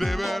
baby